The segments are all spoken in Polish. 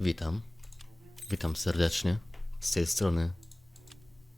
Witam. Witam serdecznie. Z tej strony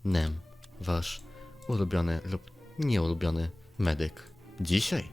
Nem, wasz ulubiony lub nieulubiony medyk. Dzisiaj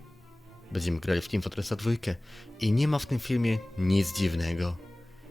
będziemy grali w Team Fortressa 2 i nie ma w tym filmie nic dziwnego.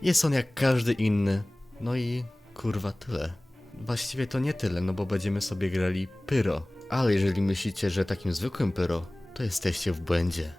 Jest on jak każdy inny. No i kurwa tyle. Właściwie to nie tyle, no bo będziemy sobie grali pyro. Ale jeżeli myślicie, że takim zwykłym pyro, to jesteście w błędzie.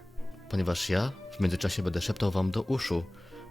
Ponieważ ja w międzyczasie będę szeptał wam do uszu,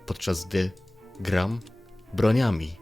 podczas gdy gram broniami,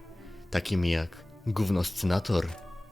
takimi jak gównoscynator,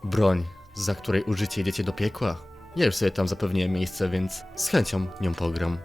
broń, za której użycie jedziecie do piekła. Ja już sobie tam zapewniłem miejsce, więc z chęcią nią pogram.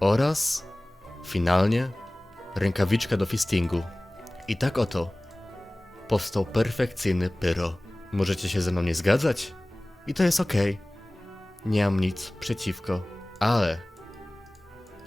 Oraz finalnie rękawiczka do fistingu. I tak oto powstał perfekcyjny pyro. Możecie się ze mną nie zgadzać? I to jest okej. Nie mam nic przeciwko, ale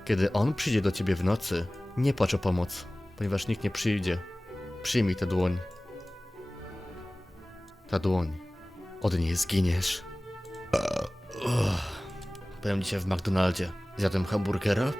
kiedy on przyjdzie do ciebie w nocy, nie płacz o pomoc, ponieważ nikt nie przyjdzie. Przyjmij tę dłoń. Ta dłoń. Od niej zginiesz. Byłem dzisiaj w McDonaldzie. Zjadłem hamburgera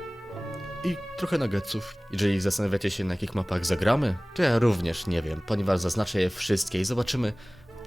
i trochę nuggetsów. Jeżeli zastanawiacie się na jakich mapach zagramy, to ja również nie wiem, ponieważ zaznaczę je wszystkie i zobaczymy,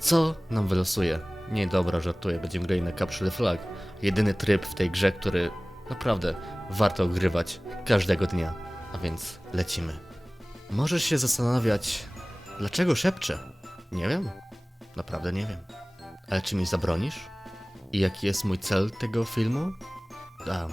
co nam wylosuje. Nie, dobra, żartuję, będziemy grali na Capture the Flag. Jedyny tryb w tej grze, który naprawdę warto ogrywać każdego dnia. A więc lecimy. Możesz się zastanawiać, dlaczego szepczę? Nie wiem. Naprawdę nie wiem. Ale czy mi zabronisz? I jaki jest mój cel tego filmu? A,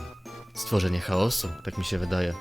stworzenie chaosu, tak mi się wydaje.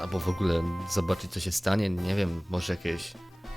Albo w ogóle zobaczyć, co się stanie, nie wiem, może jakieś.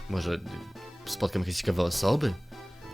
Może spotkam jakieś ciekawe osoby,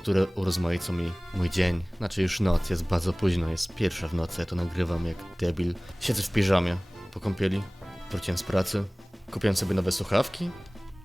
które urozmaicą mi mój dzień. Znaczy, już noc, jest bardzo późno, jest pierwsza w nocy, ja to nagrywam jak debil. Siedzę w piżamie, po kąpieli, wróciłem z pracy, kupiłem sobie nowe słuchawki.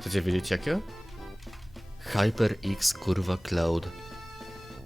Chcecie wiedzieć jakie? HyperX kurwa Cloud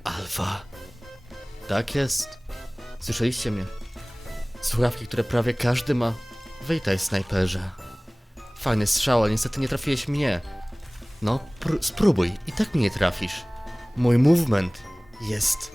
Alpha. Tak jest. Słyszeliście mnie? Słuchawki, które prawie każdy ma. Witaj, snajperze. Fajny strzał, ale niestety nie trafiłeś mnie. No, pr- spróbuj, i tak mnie nie trafisz. Mój movement jest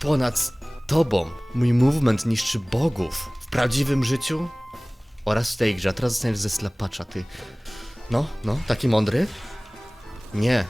ponad tobą. Mój movement niszczy bogów. W prawdziwym życiu oraz grze. A teraz zostaniesz ze slapacza, ty. No, no, taki mądry? Nie.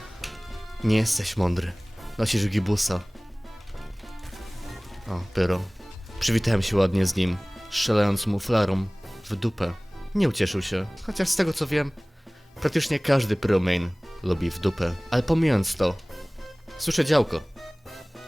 Nie jesteś mądry. Nosisz gibusa. O, Pyro. Przywitałem się ładnie z nim, strzelając mu flarą w dupę. Nie ucieszył się, chociaż z tego co wiem, praktycznie każdy pyromain lubi w dupę. Ale pomijając to, słyszę działko.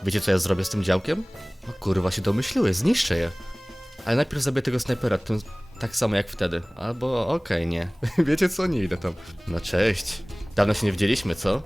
Wiecie co ja zrobię z tym działkiem? No kurwa się domyśliły, zniszczę je. Ale najpierw zabiję tego snajpera, tak samo jak wtedy. Albo okej, nie. Wiecie co, nie idę tam. No cześć. Dawno się nie widzieliśmy, co?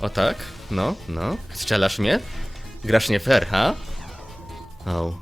O tak? No, no. Strzelasz mnie? Grasz nie fair, ha? O,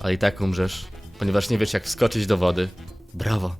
ale i tak umrzesz, ponieważ nie wiesz jak wskoczyć do wody. Brawo.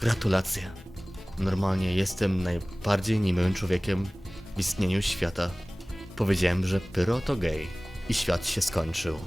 Gratulacje. Normalnie jestem najbardziej niemiłym człowiekiem w istnieniu świata. Powiedziałem, że pyro to gej i świat się skończył.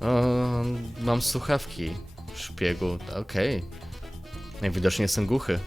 O, mam słuchawki szpiegu, okej. Najwidoczniej jestem głuchy.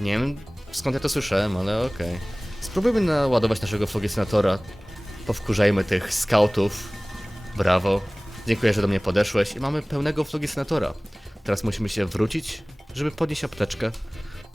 Nie wiem skąd ja to słyszałem, ale okej. Spróbujmy naładować naszego flogisynatora. Powkurzajmy tych skautów. Brawo. Dziękuję, że do mnie podeszłeś i mamy pełnego flogisynatora. Teraz musimy się wrócić, żeby podnieść apteczkę.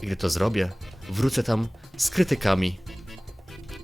I gdy to zrobię, wrócę tam z krytykami.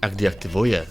A gdy aktywuję,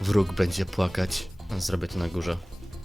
wróg będzie płakać. Zrobię to na górze.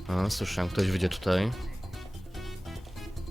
A, słyszałem, ktoś wyjdzie tutaj.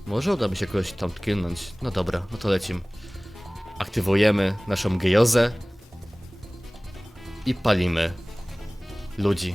Może uda mi się kogoś tam kilnąć. No dobra, no to lecim. Aktywujemy naszą gejozę i palimy ludzi.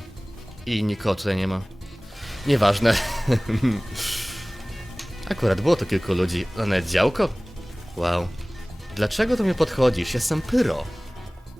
I nikogo tutaj nie ma. Nieważne. Akurat było to kilku ludzi. Nawet działko? Wow. Dlaczego do mnie podchodzisz? Jestem pyro.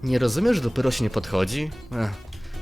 Nie rozumiesz, że do pyro się nie podchodzi? Ech.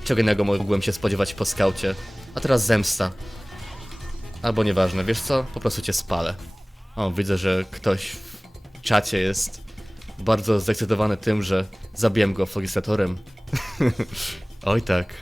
Czego innego mogłem się spodziewać po skaucie. A teraz zemsta. Albo nieważne, wiesz co? Po prostu cię spalę. O, widzę, że ktoś w czacie jest bardzo zekscytowany tym, że zabiłem go flogisatorem. Oj tak.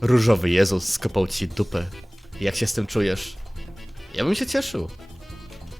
Różowy Jezus skopał ci dupę. Jak się z tym czujesz? Ja bym się cieszył.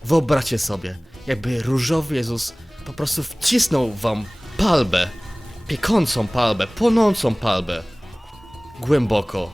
Wyobraźcie sobie, jakby różowy Jezus po prostu wcisnął wam palbę. Piekącą palbę, płonącą palbę. Głęboko.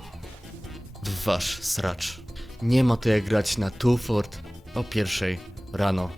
W wasz sracz. Nie ma to jak grać na Tuford o pierwszej rano.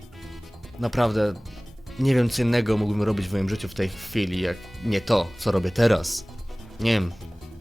Naprawdę Nie wiem, co innego mógłbym robić w moim życiu w tej chwili, jak nie to, co robię teraz. Nie wiem,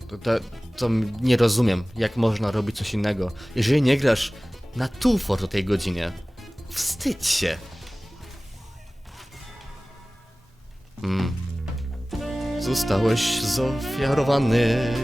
to, to, to nie rozumiem, jak można robić coś innego. Jeżeli nie grasz na Tufort o tej godzinie, wstydź się. Mm. Zostałeś zofiarowany.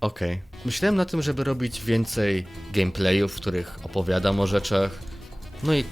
Okej. Myślałem na tym, żeby robić więcej gameplayów, w których opowiadam o rzeczach. No i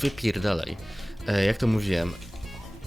wypierdalaj. E, jak to mówiłem?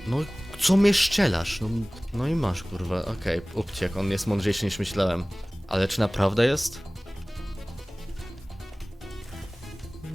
No, co mnie szczelasz? No, no i masz, kurwa. Okej, upciek, on jest mądrzejszy niż myślałem. Ale czy naprawdę jest?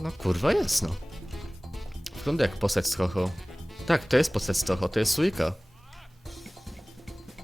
No kurwa jest, no. Wygląda jak postać z Hoho. Tak, to jest postać z Toho, to jest Suika.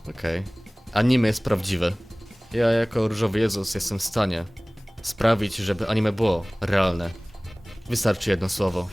Okej. Anime jest prawdziwe. Ja jako Różowy Jezus jestem w stanie sprawić, żeby anime było realne. Wystarczy jedno słowo.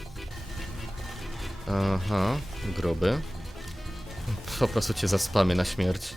Aha, gruby. Po prostu cię zaspamię na śmierć.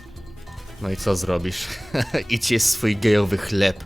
No i co zrobisz? Idź jest swój gejowy chleb.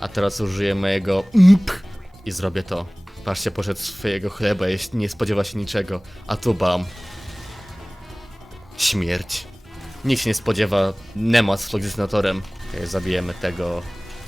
A teraz użyję mojego i zrobię to. Patrzcie, poszedł swojego chleba, jeśli nie spodziewa się niczego. A tu bam. Śmierć. Nikt się nie spodziewa Nemo z flogzynatorem. Okej, zabijemy tego.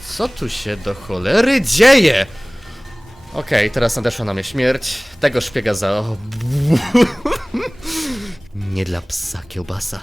Co tu się do cholery dzieje? Okej, teraz nadeszła na mnie śmierć. Tego szpiega za... nie dla psa kiełbasa.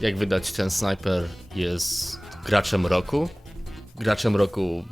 Jak widać, ten snajper jest graczem roku. Graczem roku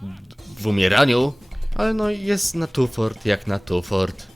w umieraniu. Ale no jest na Tufort jak na Tufort.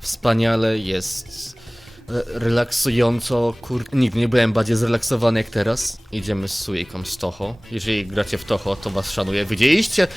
Wspaniale jest e, relaksująco, kur... Nigdy nie byłem bardziej zrelaksowany jak teraz. Idziemy z Suiką z Toho. Jeżeli gracie w Toho, to was szanuję. Widzieliście?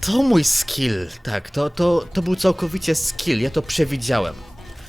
To mój skill. Tak, to, to, to był całkowicie skill. Ja to przewidziałem.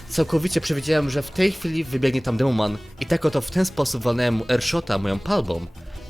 Całkowicie przewidziałem, że w tej chwili wybiegnie tam Demoman i tak oto w ten sposób walnąłem mu airshota moją palbą.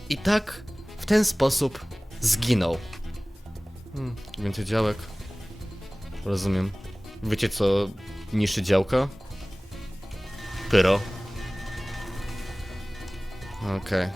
I tak w ten sposób zginął. Hmm, więcej działek. Rozumiem. Wiecie co niszczy działka? Pyro. Okej.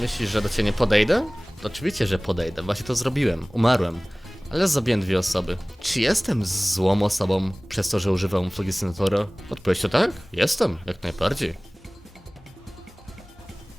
Myślisz, że do ciebie nie podejdę? Oczywiście, że podejdę. Właśnie to zrobiłem. Umarłem. Ale zabiłem dwie osoby. Czy jestem złą osobą przez to, że używam flogisynatora? Odpowiedź to tak? Jestem, jak najbardziej.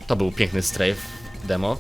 To był piękny strafe demo.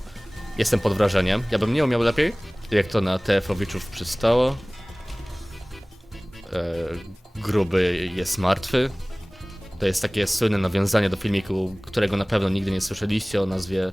Jestem pod wrażeniem. Ja bym nie umiał lepiej. Jak to na TF-owiczów przystało. E, gruby jest martwy. To jest takie słynne nawiązanie do filmiku, którego na pewno nigdy nie słyszeliście o nazwie.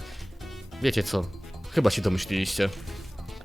Wiecie co? Chyba się domyśliliście.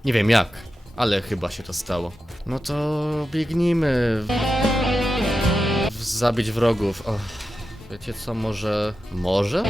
Nie wiem jak, ale chyba się to stało. No to biegnijmy. W... zabić wrogów. Och, wiecie co, może. Może?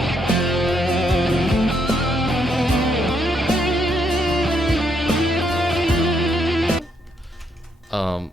Um,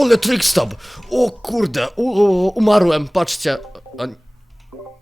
ole trickstab! O kurde, u, u, umarłem, patrzcie. A,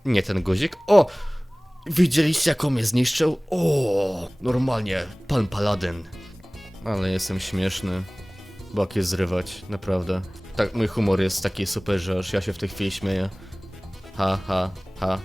nie ten guzik. O! Widzieliście jak on mnie zniszczył? O! Normalnie, pan paladyn. Ale jestem śmieszny. Bak jest zrywać, naprawdę. Tak, mój humor jest taki super, że aż ja się w tej chwili śmieję. Ha, ha, ha.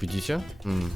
Widzicie? Mm.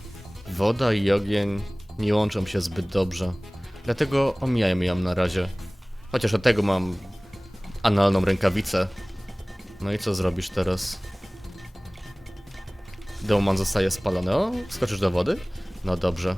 Woda i ogień nie łączą się zbyt dobrze. Dlatego omijajmy ją na razie. Chociaż od tego mam analną rękawicę. No i co zrobisz teraz? Deoman zostaje spalony. O, skoczysz do wody? No dobrze.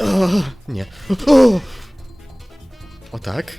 O, nie. O! o tak?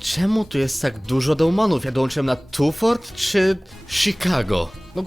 Czemu tu jest tak dużo Deomanów? Ja dołączyłem na Tufort czy Chicago? No,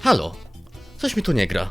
halo. Coś mi tu nie gra.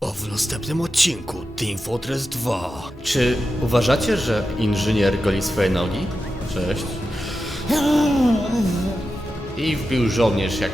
O, w następnym odcinku Team Fortress 2. Czy uważacie, że inżynier goli swoje nogi? Cześć. I wbił żołnierz jak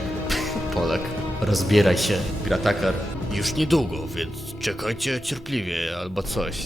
Polek. Rozbieraj się, gratakar. Już niedługo, więc czekajcie cierpliwie albo coś.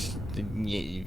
Nie. nie.